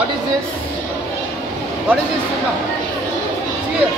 what is this? What is this, here.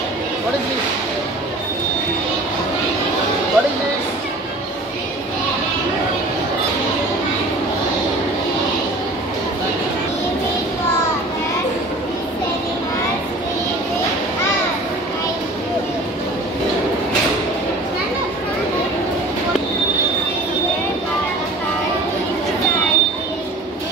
What is this? What is this?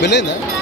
मिले ना?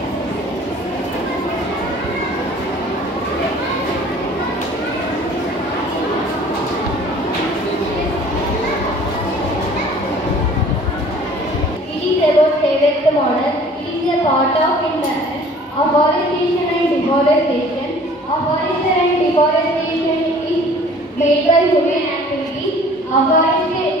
By human activity. Afforestation,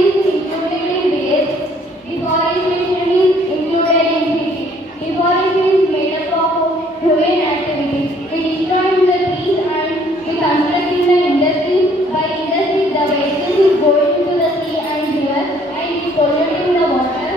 is included in waste. Deforestation is included in city. Deforestation is made up of human activities. We destroy the trees and we construct in the industries. By industries, the waste is going to the sea and river and is polluting the water.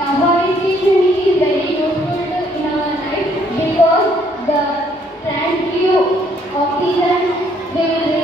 Afforestation is very useful in our life because the plants give they will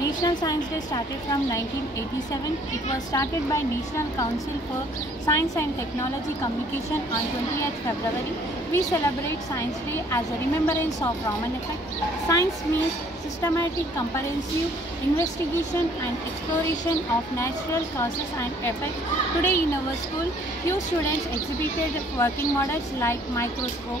National Science Day started from 1987. It was started by National Council for Science and Technology Communication on 28th February. We celebrate Science Day as a remembrance of Raman effect. Science means systematic, comprehensive investigation and exploration of natural causes and effects. Today in our school, few students exhibited working models like microscope,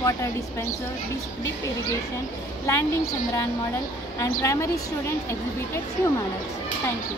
water dispenser, dis- dip irrigation, landing Chandrayaan model and primary students exhibited few models. Thank you.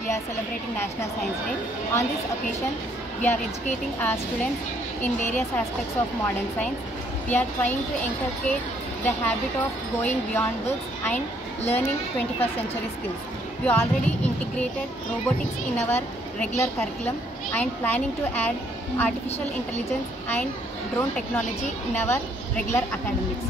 we are celebrating National Science Day. On this occasion, we are educating our students in various aspects of modern science. We are trying to inculcate the habit of going beyond books and learning 21st century skills. We already integrated robotics in our regular curriculum and planning to add artificial intelligence and drone technology in our regular academics.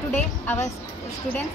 Today, our students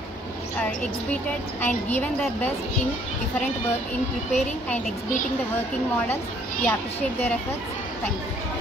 uh, exhibited and given their best in different work in preparing and exhibiting the working models. We appreciate their efforts. Thank you.